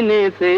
আপনি নেছে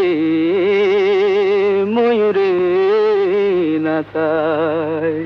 ময়ূরে নাচায়।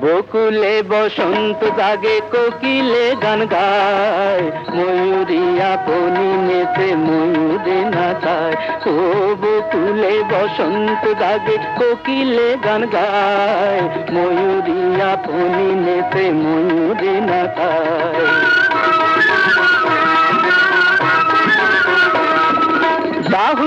বকুলে বসন্ত জাগে কোকিলে গান গায়। ময়ূরিয়া পনি নেতে ময়ূরে নাচায়। ও বকুলে বসন্ত জাগে কোকিলে গান গায়। ময়ূরিয়া পনি নেতে ময়ূরে নাচায়।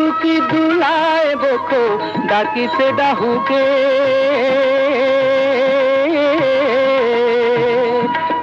বাহু কি দুলায় বকো ডাকিছে ডাহুকে।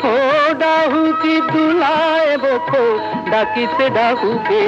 ও ডাহু কি দুলায় বকো ডাকিছে ডাহুকে।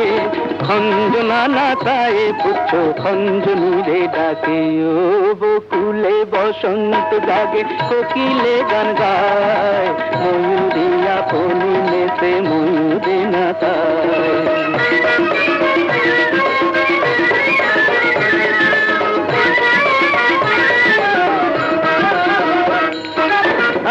খঞ্জনা নাচায় পুচ্ছ, খঞ্জনি রে ডাকে। ও বকুলে বসন্ত জাগে, কোকিলে গান গায়। ময়ূরী আপনি নেতে ময়ূরে নাচায়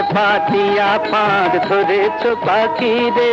নয়নে পাতিয়া ফাঁদ ধরেছ পাখি রে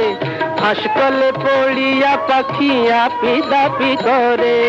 হাসকলে পড়িয়া পাখি আপি দাপি করে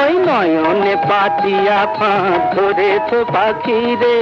ওই নয়নে পাতিয়া ফাঁদ ধরেছ পাখি রে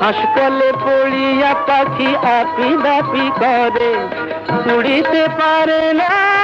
হাসকলে পড়িয়া পাখি আপি দাপি করে উড়িতে পারে না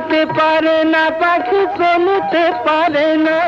উড়িতে পারে না পাখি, চলিতে পারে না।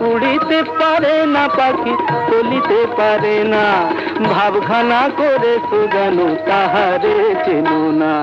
উড়িতে পারে না পাখি, চলিতে পারে না। ভাবখানা করে সুজানো তাহারে চেনো না।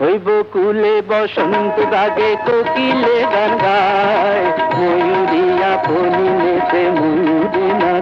ওই বকুলে বসন্ত দাগে কোকিলে গান গায়। ময়ূরী আপনি নেতে ময়ূরী না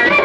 হ্যাঁ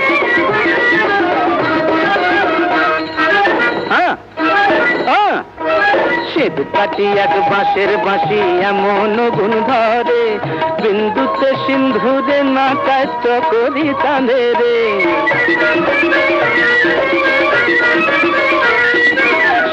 শ্বেত কাটি বাঁশের বাঁশি, এমন গুণ ধরে। বিন্দুতে সিন্ধুরে না কাজ করি তাঁদে রে।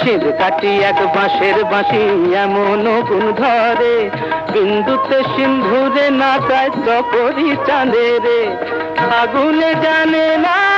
শিব কাটি বাঁশের বাঁশি, এমন গুণ ধরে। বিন্দুতে করি চাঁদে রে। আগুনে জানে না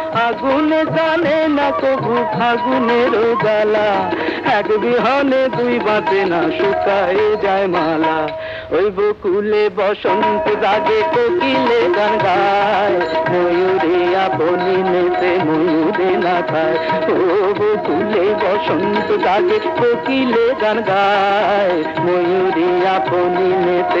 জানে না কবু ফাগুনের জ্বালা। এক বিহনে দুই বাঁচে না শুকায় যায় মালা। ওই বকুলে বসন্ত জাগে কোকিলে গান গায়। ময়ূরে আপনি নেতে ময়ূরে না খায়। ও বকুলে বসন্ত জাগে কোকিলে গান গায়। ময়ূরে আপনি নেতে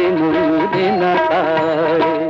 ময়ূরে না খায়।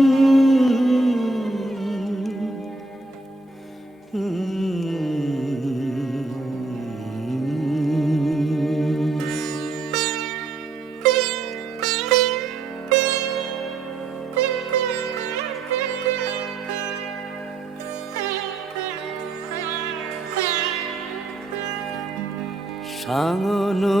সাঙনো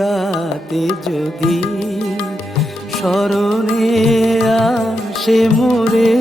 রাতে যদি স্মরণে আসে মোরে,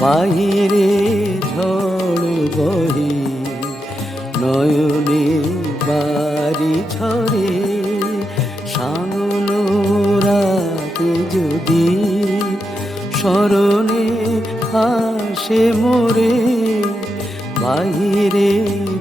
বাহিরে ঝড় বহি, নয়নে বাড়ি ঝরে সাঙনো রাতে যদি স্মরণে আসে মোরে, বাহিরে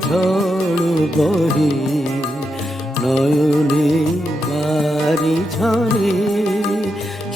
ঝড় বহে। নয়নে বাড়ি ঝরে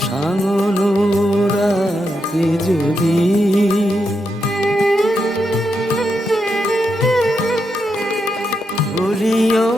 সাঙনো রাতে যদি ভুলিও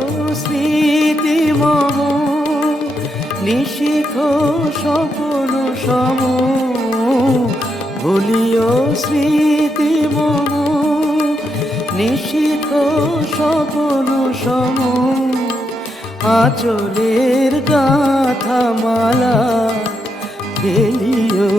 স্মৃতি মম নিশিখ স্বপন সম ভুলিও স্মৃতি মম নিশিখ স্বপন সম। আচলের গাথা মালা ফেলিও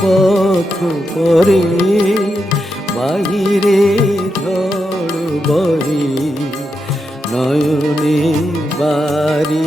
পথ পরে বাহিরে ঝড় বহে নয়নে বাড়ি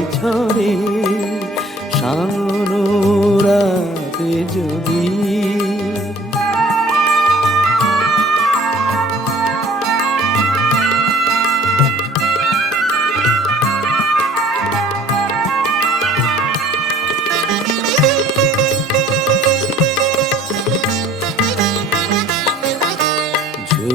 সামনো রাতে যদি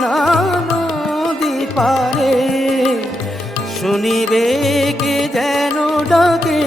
যমুনা নদী পারে, শুনিবে কে যেন ডাকে,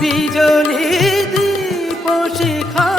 বিজলি দীপ শিখা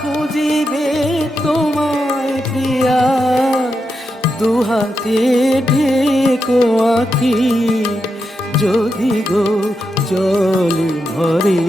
খুঁজিবে তোমায় প্রিয়া। দুহাতে ঢেকো আখি, যদি গো জল ভরে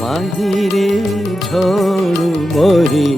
বাহিরে ঝড় বহে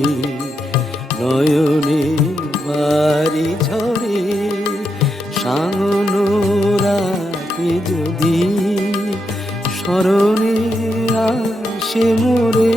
আসে মোরে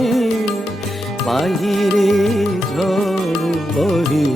বাহিরে ঝড় বহে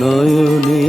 নয়নে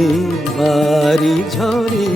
বাড়ি ঝরে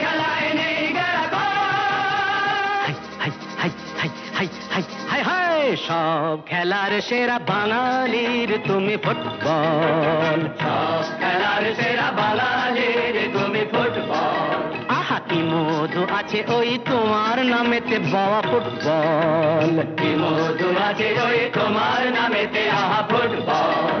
সব খেলার সেরা বাঙালির তুমি ফুটবল। সব খেলার সেরা বাঙালির তুমি ফুটবল। আহা কি মধু আছে ওই তোমার নামেতে বাবা ফুটবল। কি মধু আছে ওই তোমার নামেতে আহা ফুটবল।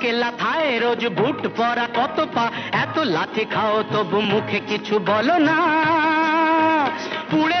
তোমাকে থায়, রোজ বুট পরা কত পা। এত লাথি খাও, তবু মুখে কিছু বলো না। পুড়ে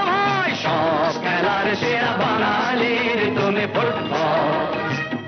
সোনালির তুমি ফুটবল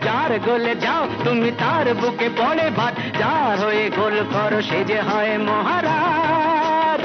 যার গোলে যাও তুমি তার বুকে পড়ে ভাত যার হয়ে গোল করো সে যে হয় মহারাজ।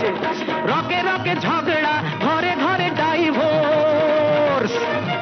রকে রকে ঝগড়া, ঘরে ঘরে ডাইভোর্স।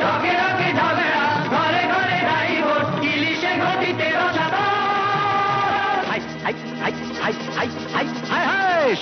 রকে রকে ঝগড়া, ঘরে ঘরে ডাইভোর্স। ইলিশে ঘটিতে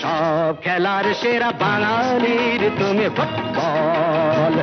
সব খেলার সেরা বাঙালির তুমি ফুটবল।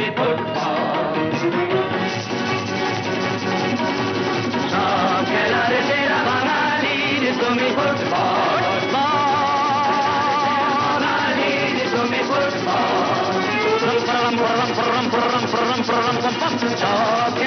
Get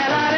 out!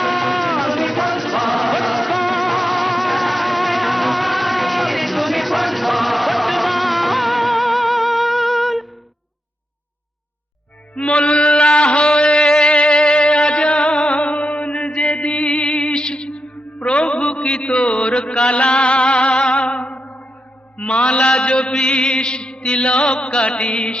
কাটিস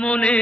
মনে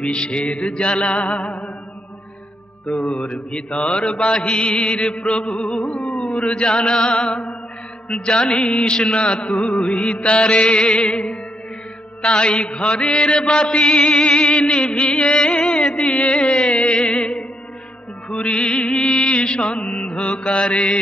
বিষের জ্বালা। তোর ভিতর বাহির প্রভুর জানা, জানিস না তুই তারে। তাই ঘরের বাতি নিভিয়ে দিয়ে ঘুরি অন্ধকারে।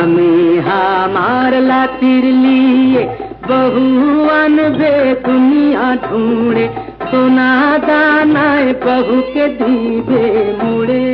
हमें हमार ला तिर लिए बहुवन बे दुनिया ढूंढे, सोना दाना बहु के धीबे मुड़े।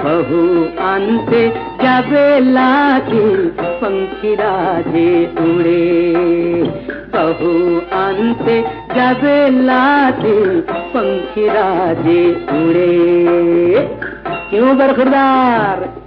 बहु अंते जावे लागे, पंखी राजे उड़े। बहु अंते जावे लागे, पंखी राजे उड़े। क्यों बरखुरदार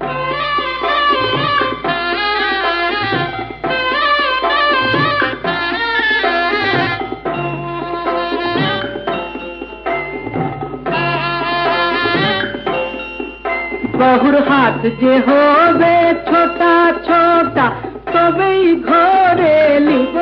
বহুর হাত যে হবে ছোটা ছোটা, তবেই ঘরে লিব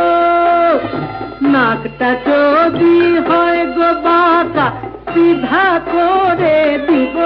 নাকটা যদি হয় গো বাঁকা, সিধা করে দিব।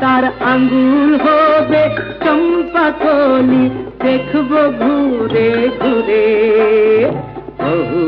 তার আঙ্গুল হবে চম্পা কলি দেখব ঘুরে ঘুরে। বহু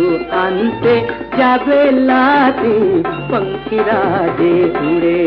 আনতে যাবে লাঠি পঙ্খিরা যে উড়ে।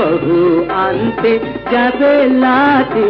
कहो आंते जादे लाते,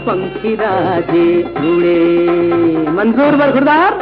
पंखी राजे उड़े। मंजूर बरखुरदार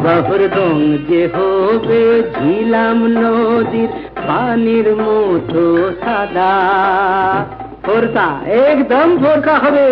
बहुर डों जे हो बे झीलाम नदीर, पानीर मोतो सादा। फोरका एकदम फोरका हो बे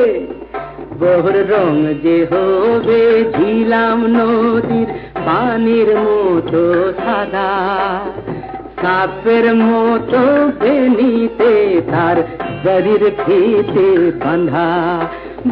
বহুর রং যে হবে ঝিলাম নদীর পানির মতো সাদা। সাপের মতো বেনিতে তার শরীর ফিতে বাঁধা।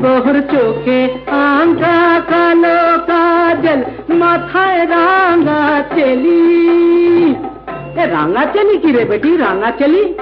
বহুর চোখে আঙ্কা কালো কাজল, মাথায় রাঙা চেলি। রাঙা চেলি কি রে বেটি? রাঙা চেলি?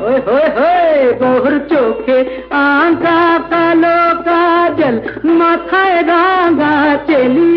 হোয় চোখে আঁকা কালো কাজল, মাথায় রাঙা চেলি।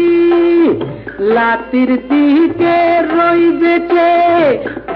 লাতির দিকে রই বেচে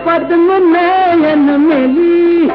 পদ্ম নয়ন মেলি।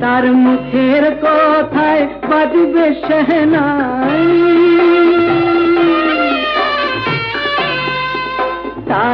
তার মুখের কথায় বাজবে সেহনাই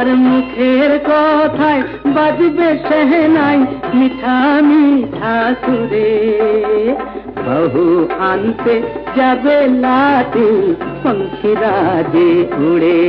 তার মুখের কথায় বাজবে সেহনাই মিঠা মিঠা সুরে বহু আনতে যাবে লাটি पंखीरा दे उड़े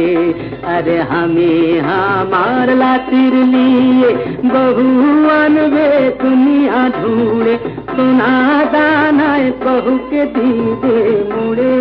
अरे हमें हमार लातिर लिए बहुअन वे दुनिया ढूंढे सुना दाना बहू के दीदे मुड़े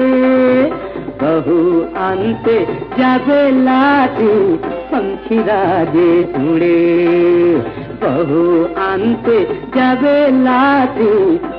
बहु अंत जागे लाटी পঙ্খিরা যে উড়ে বহু আনতে যাবে লাটি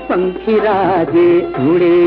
পঙ্খিরা যে উড়ে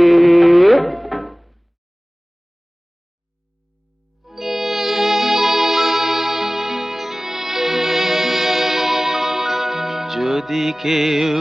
যদি কেউ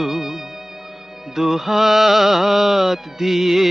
দুহাত দিয়ে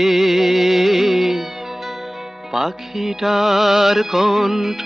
পাখিটার কণ্ঠ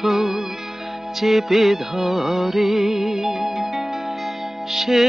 চেপে ধরে। সে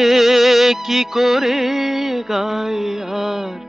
কি করে গায় আর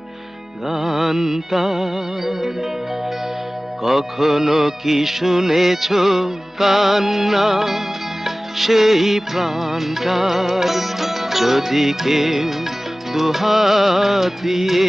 গান তার? কখনো কি শুনেছ কান্না? সেই প্রাণটার যদি কেউ দুহাত দিয়ে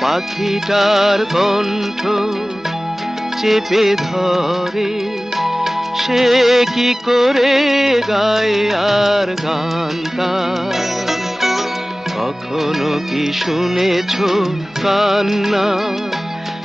পাখিটার কণ্ঠ চেপে ধরে। সে কি করে গায় আর গান তার? কখনো কি শুনেছ কান্না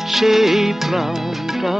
সেই প্রাণটা?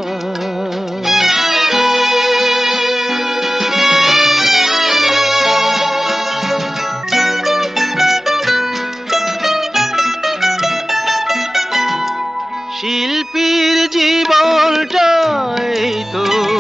শিল্পীর জীবনটাই তো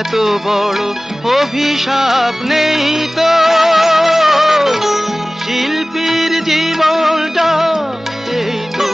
এত বড় অভিশাপ নেই তো। শিল্পীর জীবনটা এই তো।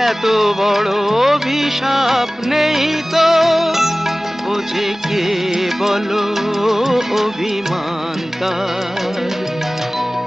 এত বড় অভিশাপ নেই তো। বোঝে কে বলো অভিমান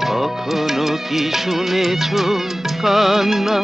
কখনো কি শুনেছ কান্না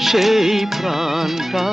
সেই প্রাণটা?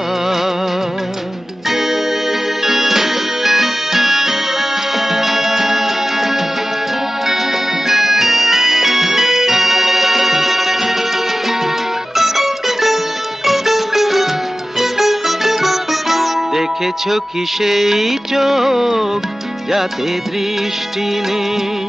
দেখেছ কি সেই চোখ যাতে দৃষ্টি নেই?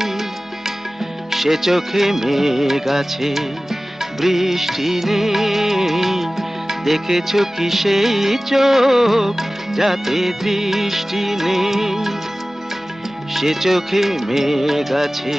সে চোখে মেঘ আছে, বৃষ্টি নেই। দেখেছ কি সেই চোখ যাতে দৃষ্টি নেই? সে চোখে মেঘ আছে,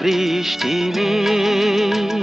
বৃষ্টি নেই।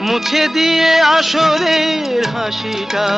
মুছে দিয়ে আসরের হাসিটা।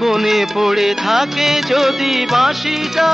কোণে পড়ে থাকে যদি বাঁশিটা,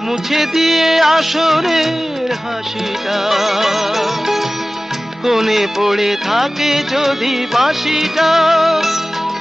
মুছে দিয়ে আসরের হাসিটা। কোণে পড়ে থাকে যদি বাঁশিটা,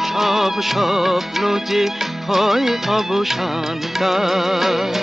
সব স্বপ্ন যে হয় অবসান তার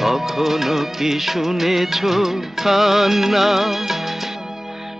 কখনো কি শুনেছ কান্না?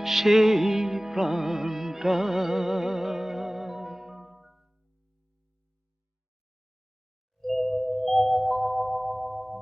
সেই প্রাণটা।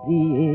प्रिये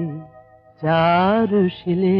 चारिले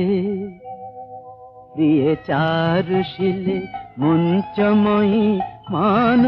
प्रिय चार ऋषिले मूञ्चमयी मान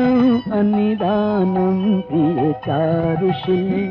अन्निदानं प्रिय चारुषिले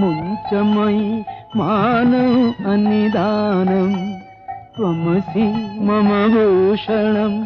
मूञ्चमयी मान अन्निदानं त्वमसि मम भूषणं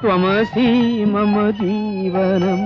त्वमसि मम जीवनं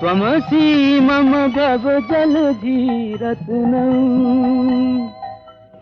त्वमसि मम गगीरत्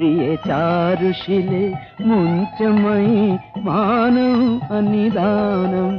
ಋಷಿಯೇ ಚಾರುಷಿಲೆ ಮುಂಚಮೈ ಮಾನವ ಅನಿದಾನಂ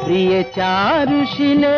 ప్రియ చారుషిలే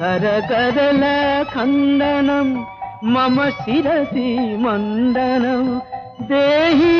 కరకరల ఖండనం మమ శిరసి మండనం দেহি।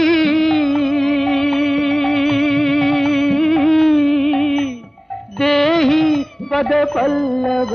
দেহি পদ পল্লব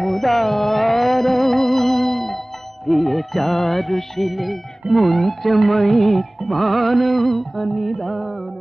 মুদার দিয়ে চারু শিলে মুঞ্চময়ী মানব অনিদান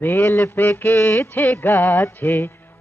বেল পেকেছে গাছে,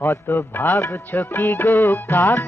অত ভাবছ কি গো কাক?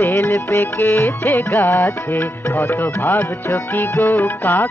বেল পেকেছে গাছে অত ভাবছ কি গো কাক?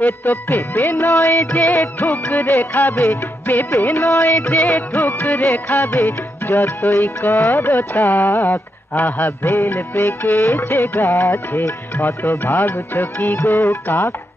এ তো পেঁপে নয় যে ঠুকরে খাবে, পেঁপে নয় যে ঠুকরে খাবে, যতই কর তাক। আহা বেল পেকেছে গাছে অত ভাবছ কি গো কাক?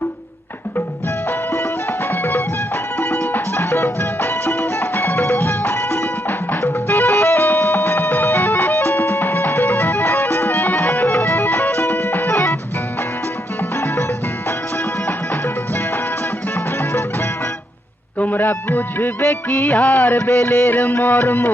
তোমরা বুঝবে কি আর বেলের মর্ম?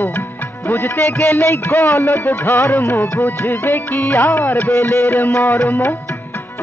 বুঝতে গেলেই গলদ ধর্ম, বুঝবে কি আর বেলের মর্ম?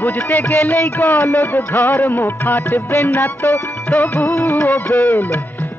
বুঝতে গেলেই গলদ ধর্ম, ফাটবে না তো তবুও বেল,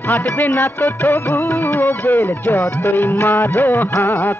ফাটবে না তো তবুও বেল, যতই মারো হাঁক।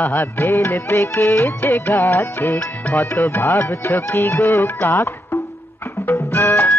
আহা, বেল পেকেছে গাছে অত ভাবছ কি গো কাক?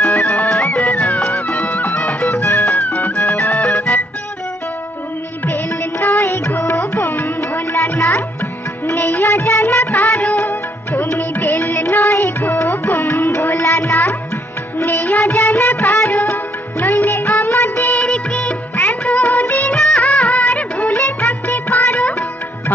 তুমি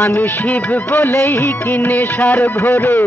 আমি শিব বলেই কি নেশার ঘোরে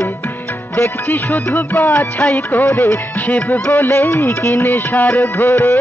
দেখছি শুধু বাছাই করে, শিব বলেই কি নেশার ঘোরে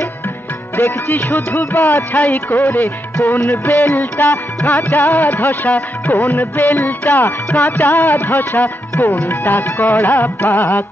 দেখছি শুধু বাছাই করে, কোন বেলটা কাঁচা ধসা, কোন বেলটা কাঁচা ধসা, কোনটা কড়া পাক?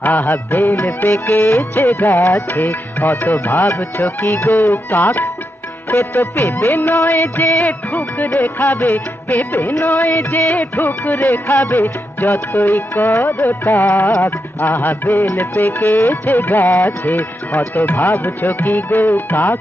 আহ, বেল পেকেছে গাছে, অত ভাবছ কি গো কাক? এ তো পেঁপে নয় যে ঠুকরে খাবে পেঁপে নয় যে ঠুকরে খাবে যতই কর তাক আহা বেল পেকেছে গাছে অত ভাবছ কি গো কাক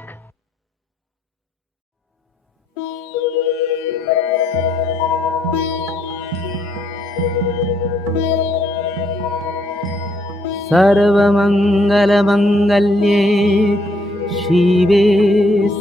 सर्वमङ्गलमङ्गल्ये शिवे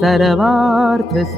सर्वार्थसाधिके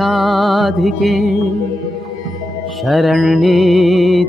शरण्ये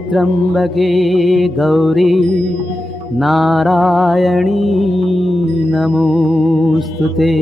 त्र्यम्बके गौरी नारायणी नमोऽस्तु ते।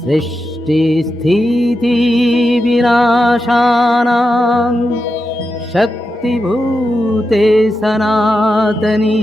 सृष्टिस्थितिविनाशानां शक्तिभूते सनातनी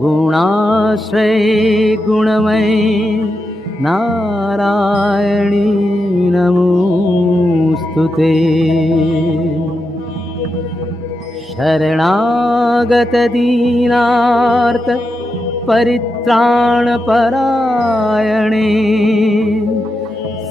गुणाश्रये गुणमये नारायणी नमोऽस्तु ते। शरणागतदीनार्थ परित्राणपरायणे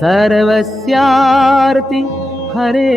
सर्वस्यार्ति हरे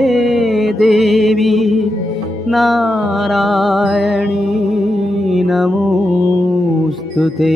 देवी নারায়ণী নমস্তুতে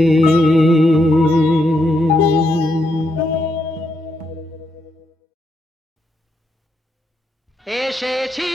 এসেছি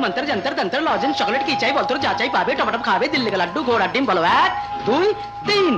মন্তর যন্তর তন্তর লজেন চকলেট কি চাই বলতর যা চাই পাবে টমাটম খাবে দিল্লি লাড্ডু ঘোড়া ডিম বলো এক দুই তিন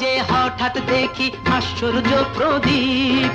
যে হঠাৎ দেখি আশ্চর্য প্রদীপ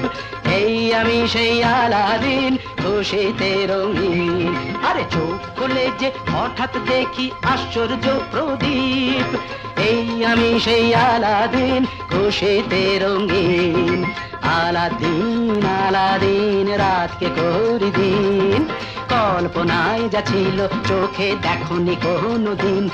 এই আমি সেই আলাদিন খুশিতে রঙিন। আরে চোখ খুলে যে হঠাৎ দেখি আশ্চর্য প্রদীপ। এই আমি সেই আলাদিন খুশিতে রঙিন। আলাদিন আলাদিন, রাতকে করি দিন। কল্পনায় যা ছিল, চোখে দেখনি কোনো দিন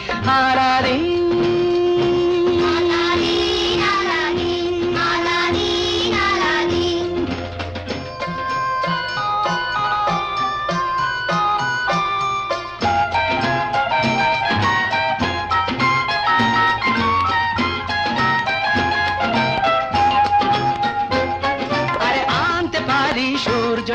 আলাদিন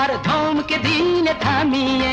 আর ধমকে দিলে থামিয়ে।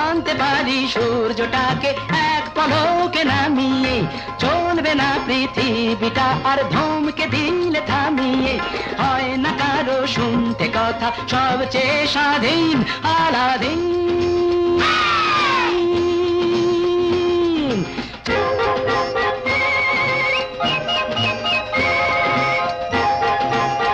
আনতে পারি সূর্যটাকে এক পলকে নামিয়ে। চলবে না পৃথিবীটা আর ধমকে দিলে থামিয়ে। হয় না কারও শুনতে কথা, সবচেয়ে স্বাধীন আলাদিন।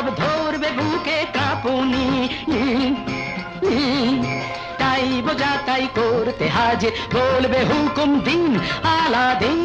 সব ধরবে বুকে কাঁপুনি। তাই বোঝা, তাই করতে হাজে, বলবে হুকুম দিন, আলাদিন।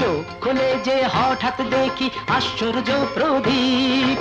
চোখ খুলে যে হঠাৎ দেখি আশ্চর্য প্রদীপ,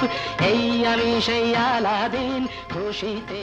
এই আমি সেই আলাদিন খুশিতে